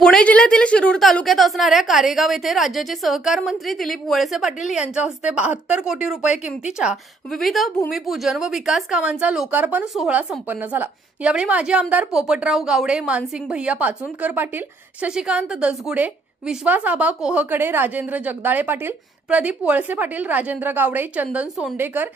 पुणे जिल्ह्यातील शिरूर तालुक्यात असणाऱ्या कारेगाव येथे राज्याचे सहकार मंत्री दिलीप वळसे पाटील यांच्या हस्ते बहात्तर कोटी रुपये किमतीच्या विविध भूमिपूजन व विकास कामांचा लोकार्पण सोहळा संपन्न झाला. यावेळी माजी आमदार पोपटराव गावडे मानसिंग भैया पाचुंदकर पाटील शशिकांत दसगुडे विश्वास आबा कोहकडे राजेंद्र जगदाळे पाटील प्रदीप वळसे पाटील राजेंद्र गावडे चंदन सोंडेकर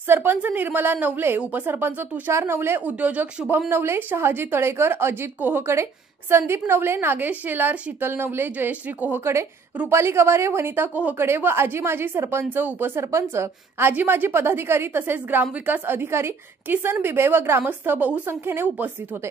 सरपंच निर्मला नवले उपसरपंच तुषार नवले उद्योजक शुभम नवले शहाजी तळेकर अजित कोहकडे संदीप नवले नागेश शेलार शीतल नवले जयश्री कोहकडे रुपाली गवारे वनिता कोहकडे व आजी माजी सरपंच उपसरपंच आजी माजी पदाधिकारी तसेच ग्रामविकास अधिकारी किसन बिबे व ग्रामस्थ बहुसंख्येने उपस्थित होते.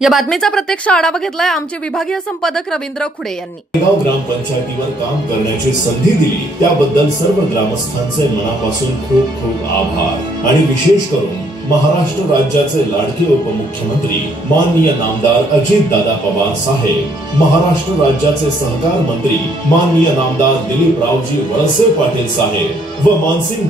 या बातमीचा प्रत्यक्ष आढावा घेतलाय आमचे विभागीय संपादक रवींद्र खुडे यांनी. ग्रामपंचायतीवर काम करण्याची संधी दिली त्याबद्दल सर्व ग्रामस्थांचे मनापासून खूप खूप आभार. आणि विशेष करून महाराष्ट्र राज्याचे लाडके उपमुख्यमंत्री माननीय नामदार अजित दादा पवार साहेब महाराष्ट्र राज्याचे सहकार मंत्री माननीय नामदार दिलीपरावजी वळसे पाटील साहेब व मानसिंग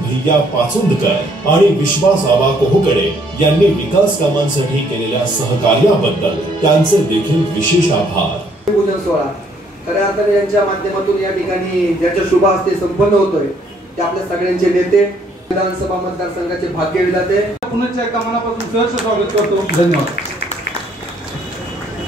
भैया पाचुंदकर आणि विश्वास आबा कोहकडे यांनी विकास कामांसाठी केलेल्या सहकार्याबद्दल त्यांचे देखील विशेष आभार. खऱ्या अर्थाने यांच्या माध्यमातून या ठिकाणी ज्याच्या शुभ हस्ते संपन्न होतोय ते आपल्या सगळ्यांचे नेते विधानसभा मतदारसंघाचे भाग्य विधाते पुण्याच्या एका मनापासून सहर्ष स्वागत करतो. धन्यवाद.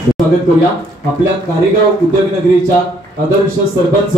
स्वागत करूया. आपल्या कारेगाव उद्योगनगरीच्या आदर्श सरपंच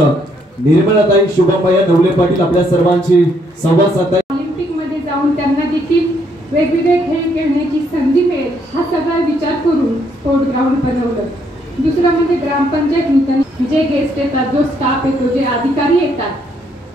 निर्मलाताई शुभमया नवले पाटील आपल्या सर्वांची संवाद साधताय. ऑलिम्पिकमध्ये जाऊन त्यांना देखील वेगवेगळे खेळ खेळण्याची संधी मिळेल हा सगळा विचार करून स्पोर्ट ग्राउंड बनवलं. दुसरं म्हणजे ग्रामपंचायत नूतन जे गेस्ट येतात जो स्टाफ येतो जे अधिकारी येतात.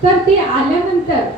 तर ते आल्यानंतर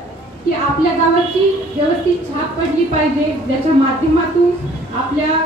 की आपल्या गावाची व्यवस्थित छाप पडली पाहिजे. ज्याच्या माध्यमातून आपल्या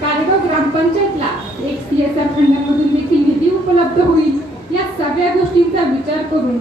कारेगाव ग्रामपंचायतला एक सी एस आर फंडामधून देखील निधी उपलब्ध होईल या सगळ्या गोष्टींचा विचार करून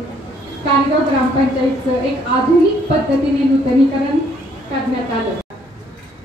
कारेगाव ग्रामपंचायतचं एक आधुनिक पद्धतीने नूतनीकरण करण्यात आलं.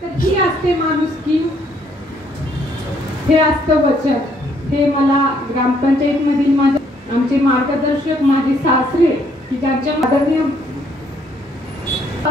तर ही असते माणूस की हे असतं वचन. हे मला ग्रामपंचायतमधील माझे आमचे मार्गदर्शक माझे सासरे की ज्यांच्या मदतीने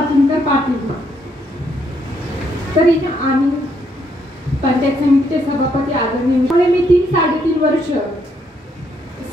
सुंदर पाटील तरी आम्ही पंचायत समितीचे सभापती आदरणीय मी तीन साडेतीन वर्ष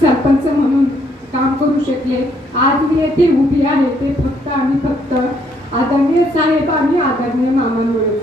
सरपंच म्हणून काम करू शकले. आज मी येथे उभी आहे ते फक्त आणि फक्त आदरणीय साहेब आणि आदरणीय मामांमुळे.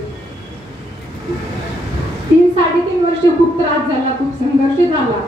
तीन साडेतीन वर्ष खूप त्रास झाला खूप संघर्ष झाला.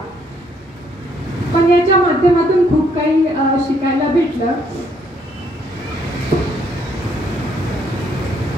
पण याच्या माध्यमातून खूप काही शिकायला भेटलं.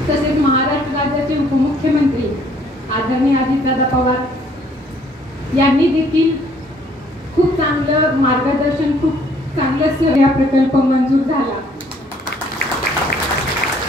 तसेच महाराष्ट्र राज्याचे उपमुख्यमंत्री आदरणीय अजितदादा पवार यांनी देखील खूप चांगलं मार्गदर्शन खूप चांगलं हा या प्रकल्प मंजूर झाला.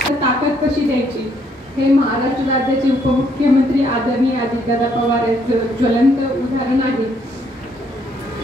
तर ताकद कशी द्यायची? हे महाराष्ट्र राज्याचे उपमुख्यमंत्री आदरणीय अजितदादा पवार यांचं ज्वलंत उदाहरण आहे.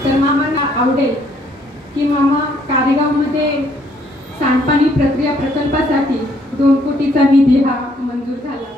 तर मामाला आवडेल की मामा कारेगावमध्ये सांडपाणी प्रक्रिया प्रकल्पासाठी दोन कोटीचा निधी हा मंजूर झाला.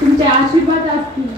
तुमचे आशीर्वाद असतील.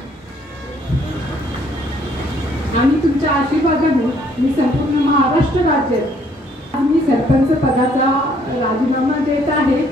आणि तुमच्या आशीर्वादाने मी संपूर्ण महाराष्ट्र राज्यात आज मी सरपंच पदाचा राजीनामा देत आहे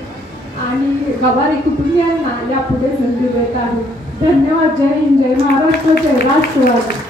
आणि गवारी कुटुंबियांना यापुढे संधी देत आहे. धन्यवाद. जय हिंद. जय महाराष्ट्र. जय राष्ट्रवादी.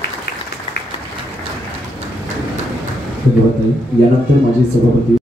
धन्यवाद यानंतर माझे सभापती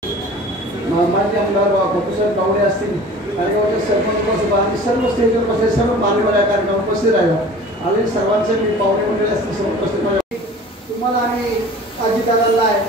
माजी आमदार बापूसाहेब गावडे असतील कार्यक्रमाचे सरपंच बसबा आणि सर्व स्टेजवर बसले सर्व मान्यवर या कार्यक्रमात उपस्थित राहिला. आणि सर्वांचे मी पाहुणे मंडळी असतील सर्व उपस्थित राहिला. तुम्हाला आणि अजिताला आहे.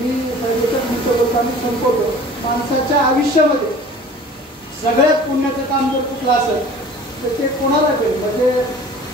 मी पहिल्याचं तुमचं बोलताना संपवतो. माणसाच्या आयुष्यामध्ये सगळ्यात पुण्याचं काम जर कुठलं असेल तर ते कोणाला करेल म्हणजे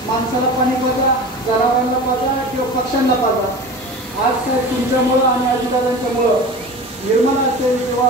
माणसाला पाणी पाजा जनावरांना पाजा किंवा पक्ष्यांना पाजा. आज साहेब तुमच्यामुळं आणि अजितदादांच्यामुळं निर्माण असेल किंवा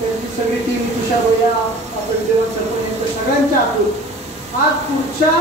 त्यांची सगळी टीम तुषार भैया आपण जेवण सरपंच यांच्या सगळ्यांच्या हातून आज पुढच्या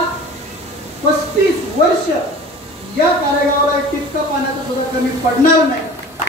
पस्तीस वर्ष या कार्यगावाला एक टिपका पाण्याचा सुद्धा कमी पडणार नाही.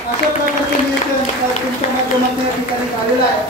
अशा प्रकारचे नियोजन तुमच्या माध्यमातून या ठिकाणी झालेलं आहे.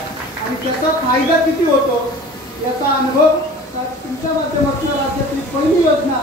आणि त्याचा फायदा किती होतो याचा अनुभव तुमच्या माध्यमातून राज्यातली पहिली योजना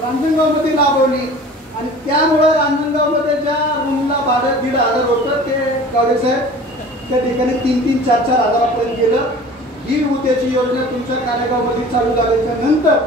रांजणगावमध्ये राबवली आणि त्यामुळं रांजणगावमध्ये ज्या रूमला भाडं दीड हजार होतं ते गावडे साहेब त्या ठिकाणी तीन तीन चार चार हजारापर्यंत गेलं. ही उद्याची योजना तुमच्या कार्यक्रमामध्ये चालू झाल्याच्यानंतर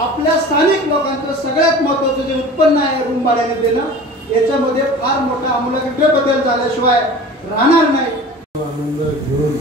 आपल्या स्थानिक लोकांचं सगळ्यात महत्वाचं जे उत्पन्न आहे रूम भाड्याने देणं याच्यामध्ये फार मोठा आमूलाग्र बदल झाल्याशिवाय राहणार नाही. आनंद घेऊन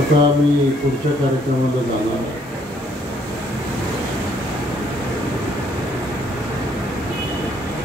आता आम्ही पुढच्या कार्यक्रमाला जाणार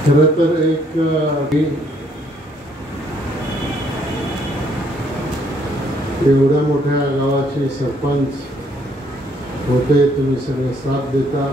खरं तर एक एवढ्या मोठ्या गावाचे सरपंच होते तुम्ही सगळे साथ देता.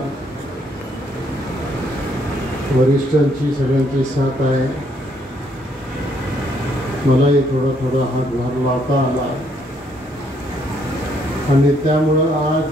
वरिष्ठांची सगळ्यांची साथ आहे. मलाही थोडा थोडा हातभार लावता आला. आणि त्यामुळं आज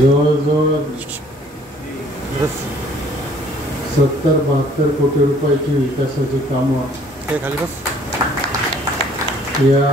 जवळजवळ सत्तर बहात्तर कोटी रुपयाची विकासाची कामं हे खाली बस. या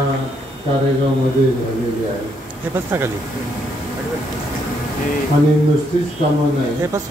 कार्यगावमध्ये झालेली आहेत. हे बस ना खाली. आणि नुसतीच कामं नाही. हे बस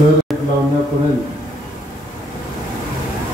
तर लावण्यापर्यंत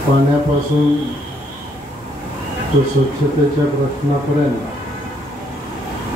पाण्यापासून तो स्वच्छतेच्या प्रश्नापर्यंत.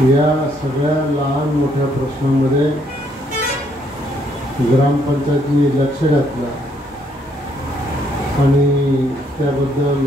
या सगळ्या लहान मोठ्या प्रश्नामध्ये ग्रामपंचायतीने लक्ष घातलं आणि त्याबद्दल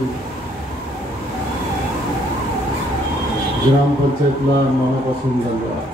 ग्रामपंचायतला मनापासून धन्यवाद.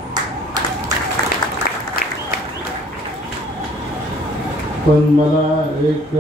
पण मला एक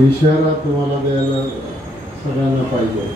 इशारा तुम्हाला द्यायला सगळ्यांना पाहिजे.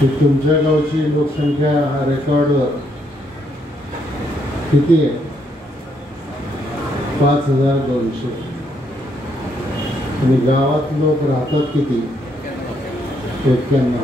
की तुमच्या गावची लोकसंख्या रेकॉर्डवर किती आहे? पाच हजार दोनशे. आणि गावात लोक राहतात किती? एक्क्याण्णव.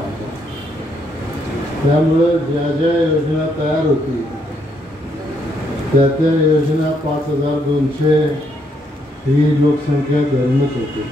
त्यामुळं ज्या ज्या योजना तयार होती त्या त्या योजना पाच हजार दोनशे ही लोकसंख्या धरणच होती.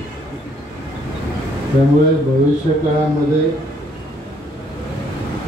त्यामुळे भविष्य काळामध्ये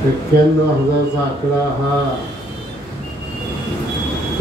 एक्क्याण्णव हजारचा आकडा हा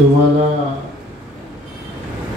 तुम्हाला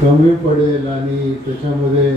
कमी पडेल आणि त्याच्यामध्ये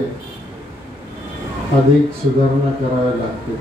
अधिक सुधारणा कराव्या लागतील.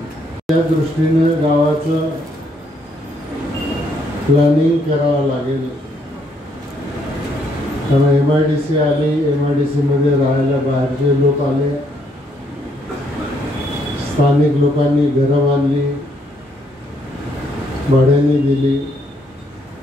त्या दृष्टीनं गावाचं प्लॅनिंग करावं लागेल. कारण एम आय डी सी आली एम आय डी सीमध्ये राहायला बाहेरचे लोक आले. स्थानिक लोकांनी घरं बांधली. भाड्याने दिली.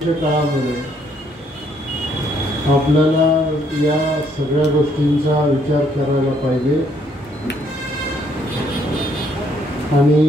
काळामध्ये आपल्याला या सगळ्या गोष्टींचा विचार करायला पाहिजे. आणि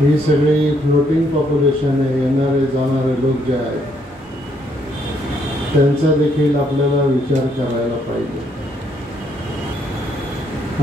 ही सगळी फ्लोटिंग पॉप्युलेशन आहे येणारे जाणारे लोक जे आहेत त्यांचा देखील आपल्याला विचार करायला पाहिजे.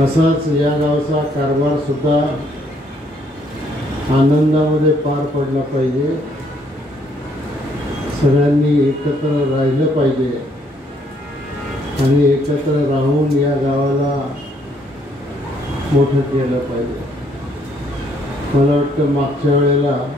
असाच या गावचा कारभार सुद्धा आनंदामध्ये पार पडला पाहिजे. सगळ्यांनी एकत्र राहिलं पाहिजे. आणि एकत्र राहून या गावाला मोठं केलं पाहिजे. मला वाटतं मागच्या वेळेला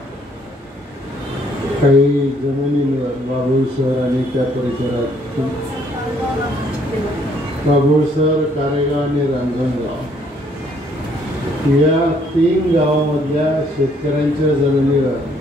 काही जमिनींवर बाभूळसर आणि त्या परिसरात. बाभूळसर कारेगाव आणि रांजणगाव. या तीन गावामधल्या शेतकऱ्यांच्या जमिनीवर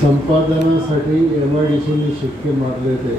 संपादनासाठी एम आय डी सीने शिक्के मारले ते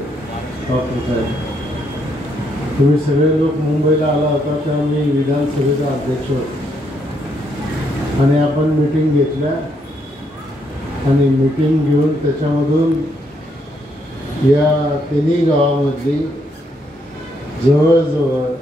डॉक्टर साहेब. तुम्ही सगळे लोक मुंबईला आला होता तेव्हा मी विधानसभेचा अध्यक्ष होतो. आणि आपण मिटिंग घेतल्या. आणि मिटिंग घेऊन त्याच्यामधून या तिन्ही गावामधली जवळजवळ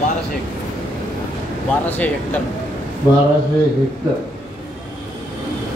बाराशे बाराशे हेक्टर बाराशे हेक्टर.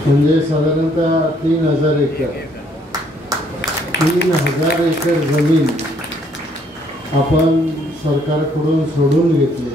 म्हणजे साधारणतः तीन हजार एकर. तीन हजार एकर जमीन आपण सरकारकडून सोडून घेतली.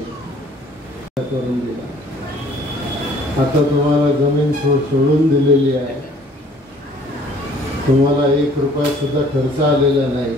करून दिला. आता तुम्हाला जमीन सो सोडून दिलेली आहे. तुम्हाला एक रुपया सुद्धा खर्च आलेला नाही.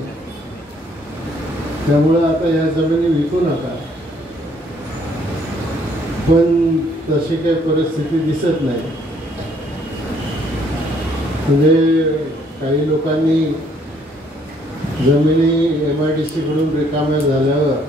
त्यामुळे आता या जमिनी विकू नका. पण तशी काही परिस्थिती दिसत नाही. म्हणजे काही लोकांनी जमिनी एम आय डी सीकडून रिकाम्या झाल्यावर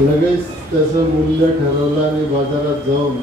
लगेच त्याचं मूल्य ठरवलं आणि बाजारात जाऊन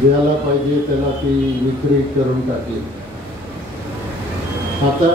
द्यायला पाहिजे त्याला ती विक्री करून टाकली. आता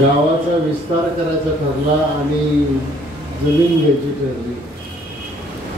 गावाचा विस्तार करायचा ठरला आणि जमीन घ्यायची ठरली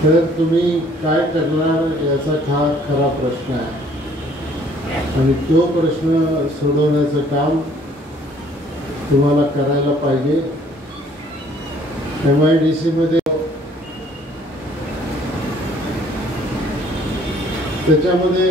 तर तुम्ही काय करणार याचा हा खरा प्रश्न आहे. आणि तो प्रश्न सोडवण्याचं काम तुम्हाला करायला पाहिजे. एम आय डी सीमध्ये त्याच्यामध्ये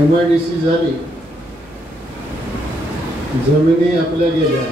एम आय डी सी झाली. जमिनी आपल्या गेल्या.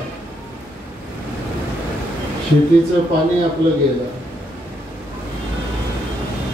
शेतीचं पाणी आपलं गेलं.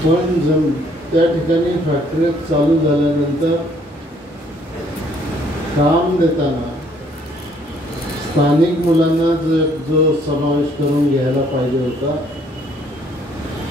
पण जम त्या ठिकाणी फॅक्टरी चालू झाल्यानंतर काम देताना स्थानिक मुलांना ज जो समावेश करून घ्यायला पाहिजे होता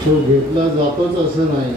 तो घेतला जातोच असं नाही.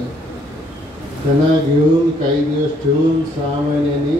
त्यांना घेऊन काही दिवस ठेवून सहा महिन्यांनी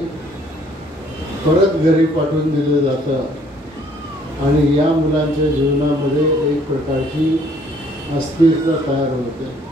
परत घरी पाठवून दिलं जातं. आणि या मुलांच्या जीवनामध्ये एक प्रकारची अस्थिरता तयार होते.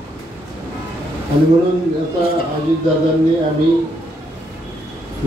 आणि म्हणून आता अजितदादांनी आम्ही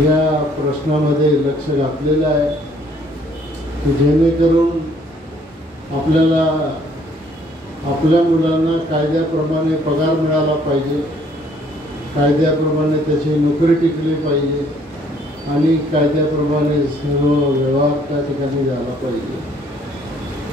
या प्रश्नामध्ये लक्ष घातलेलं आहे की जेणेकरून आपल्याला आपल्या मुलांना कायद्याप्रमाणे पगार मिळाला पाहिजे कायद्याप्रमाणे त्याची नोकरी टिकली पाहिजे आणि कायद्याप्रमाणे सर्व व्यवहार त्या ठिकाणी झाला पाहिजे.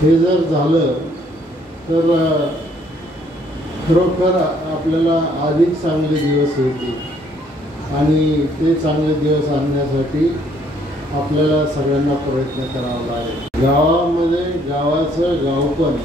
हे जर झालं तर खरोखर आपल्याला अधिक चांगले दिवस येतील. आणि ते चांगले दिवस आणण्यासाठी आपल्याला सगळ्यांना प्रयत्न करावा लागेल. गावामध्ये गावाचं गावपण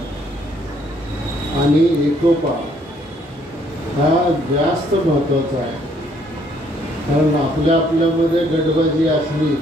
आणि एकोपा हा जास्त महत्त्वाचा आहे. कारण आपल्या आपल्यामध्ये गटबाजी असली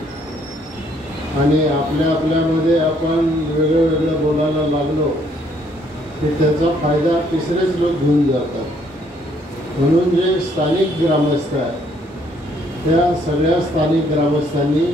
आणि आपल्या आपल्यामध्ये आपण वेगळं वेगळं बोलायला लागलो की त्याचा फायदा तिसरेच लोक घेऊन जातात. म्हणून जे स्थानिक ग्रामस्थ आहेत त्या सगळ्या स्थानिक ग्रामस्थांनी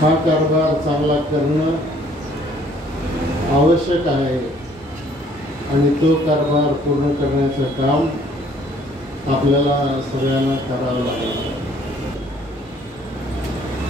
हा कारभार चांगला करणं आवश्यक आहे आणि तो कारभार पूर्ण करण्याचं काम आपल्याला सगळ्यांना करावं लागलं.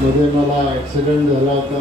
मध्ये मला ॲक्सिडेंट झाला होता.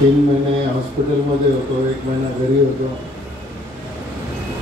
तीन महिने हॉस्पिटलमध्ये होतो एक महिना घरी होतो.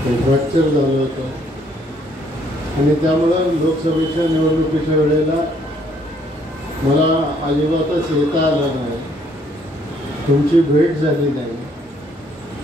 फ्रॅक्चर झालं होतं. आणि त्यामुळं लोकसभेच्या निवडणुकीच्या वेळेला मला अजिबातच येता आलं नाही. तुमची भेट झाली नाही.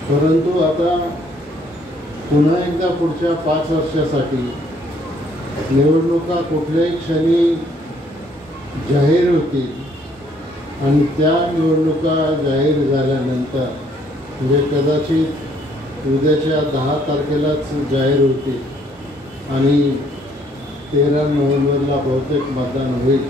परंतु आता पुन्हा एकदा पुढच्या पाच वर्षासाठी निवडणुका कुठल्याही क्षणी जाहीर होतील आणि त्या निवडणुका जाहीर झाल्यानंतर म्हणजे कदाचित उद्याच्या दहा तारखेलाच जाहीर होतील आणि तेरा नोव्हेंबरला बहुतेक मतदान होईल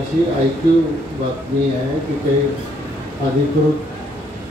अशी ऐक्यू बातमी आहे. की काही अधिकृत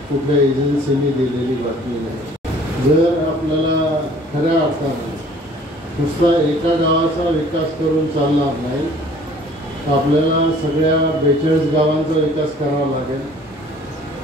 कुठल्या एजन्सीने दिलेली बातमी नाही. जर आपल्याला खऱ्या अर्थानं नुसता एका गावाचा विकास करून चालणार नाही आपल्याला सगळ्या बेचाळीस गावांचा विकास करावा लागेल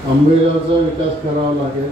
आंबेगावचा विकास करावा लागेल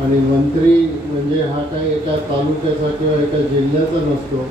आणि मंत्री म्हणजे हा काही एका तालुक्याचा किंवा एका जिल्ह्याचा नसतो.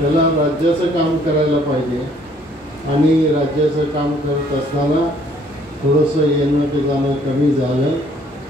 त्याला राज्याचं काम करायला पाहिजे. आणि राज्याचं काम करत असताना थोडंसं येणं ते जाणं कमी झालं.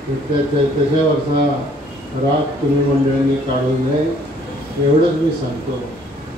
तर त्याच्या त्याच्यावरचा राग तुम्ही मंडळींनी काढू नये. एवढंच मी सांगतो.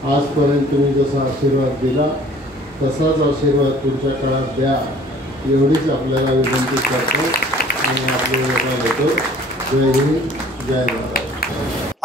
आजपर्यंत तुम्ही जसा आशीर्वाद दिला तसाच आशीर्वाद पुढच्या काळात द्या. एवढीच आपल्याला विनंती करतो. आणि आपले येतो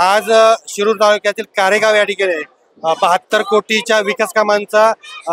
आज शिरूर तालुक्यातील कारेगाव या ठिकाणी बहात्तर कोटीच्या विकास कामांचा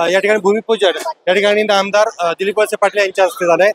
या ठिकाणी भूमिपूजन या ठिकाणी नामदार अ, दिलीप वळसे पाटील यांच्या हस्ते झालंय.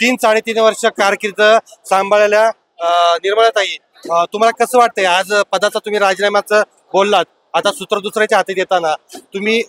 तीन साडेतीन वर्ष कारकीर्द सांभाळलेल्या अ, तुम्हाला कसं वाटतंय? आज पदाचा तुम्ही राजीनाम्याचं बोललात आता सूत्र दुसऱ्याच्या हाती देताना तुम्ही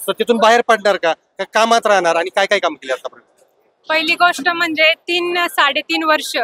सत्तेतून बाहेर पडणार का? का कामात राहणार? आणि काय काय काम केले आतापर्यंत? पहिली गोष्ट म्हणजे तीन साडेतीन वर्ष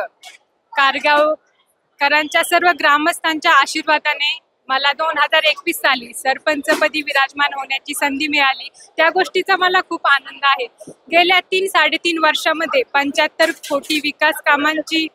कारगावकरांच्या सर्व ग्रामस्थांच्या आशीर्वादाने मला दोन हजार एकवीस साली सरपंचपदी विराजमान होण्याची संधी मिळाली. त्या गोष्टीचा मला खूप आनंद आहे. गेल्या तीन साडेतीन वर्षामध्ये पंच्याहत्तर कोटी विकास कामांची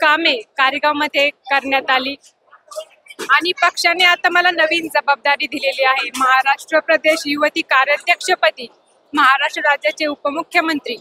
कामे कारेगावमध्ये करण्यात आली. आणि पक्षाने आता मला नवीन जबाबदारी दिलेली आहे. महाराष्ट्र प्रदेश युवती कार्याध्यक्षपदी महाराष्ट्र राज्याचे उपमुख्यमंत्री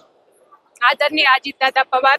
आदरणीय अजितदादा पवार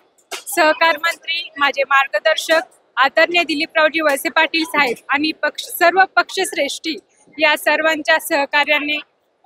सहकार मंत्री माझे मार्गदर्शक आदरणीय दिलीपरावजी वळसे पाटील साहेब आणि पक्ष सर्व पक्षश्रेष्ठी या सर्वांच्या सहकार्याने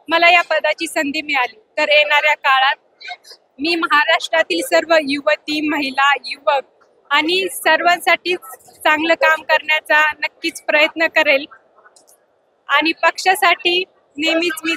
मला या पदाची संधी मिळाली. तर येणाऱ्या काळात मी महाराष्ट्रातील सर्व युवती महिला युवक आणि सर्वांसाठी चांगलं काम करण्याचा नक्कीच प्रयत्न करेल आणि पक्षासाठी नेहमीच मी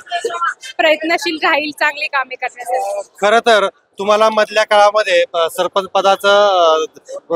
प्रयत्नशील राहील चांगली कामे करण्यासाठी. खरं तर तुम्हाला मधल्या काळामध्ये सरपंच पदाचं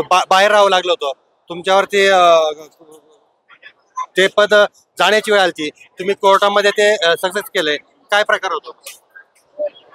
बा- बाहेर राहावं लागलं होतं. तुमच्यावरती ते पद जाण्याची वेळ आली तुम्ही कोर्टामध्ये ते सक्सेस केले काय प्रकार होतो?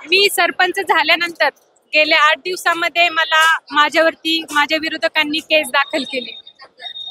मी सरपंच झाल्यानंतर गेल्या आठ दिवसामध्ये मला माझ्यावरती माझ्या विरोधकांनी केस दाखल केली.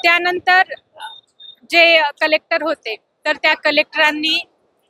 त्यानंतर जे कलेक्टर होते तर त्या कलेक्टरांनी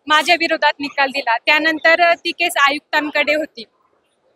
माझ्या विरोधात निकाल दिला. त्यानंतर ती केस आयुक्तांकडे होती.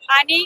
आणि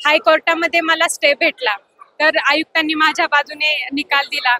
हायकोर्टामध्ये मला स्टे भेटला. तर आयुक्तांनी माझ्या बाजूने निकाल दिला.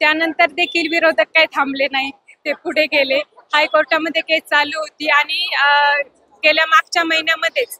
त्यानंतर देखील विरोधक काही थांबले नाही. ते पुढे गेले. हायकोर्टामध्ये केस चालू होती आणि गेल्या मागच्या महिन्यामध्येच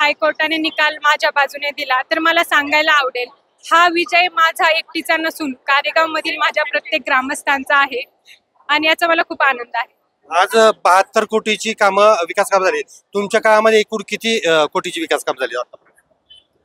हायकोर्टाने निकाल माझ्या बाजूने दिला. तर मला सांगायला आवडेल हा विजय माझा एकटीचा नसून कारेगावमधील माझ्या प्रत्येक ग्रामस्थांचा आहे. आणि याचा मला खूप आनंद आहे. आज बहात्तर कोटीची कामं विकास काम झाली. तुमच्या काळामध्ये एकूण किती अ, कोटीची विकास काम झाली?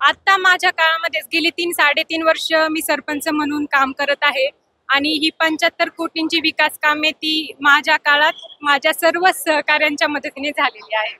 आता? माझ्या काळामध्येच गेली तीन साडेतीन वर्ष मी सरपंच म्हणून काम करत आहे. आणि ही पंच्याहत्तर कोटींची विकास कामे ती माझ्या काळात माझ्या सर्व सहकाऱ्यांच्या मदतीने झालेली आहे.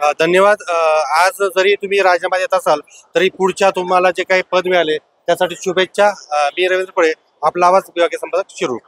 अ, धन्यवाद. अ, आज जरी तुम्ही राजीनामा देत असाल तरी पुढच्या तुम्हाला जे काही पद मिळाले त्यासाठी शुभेच्छा. अ, मी रवींद्र पळे आपला आवाज विभागीय संपादक शिरूर.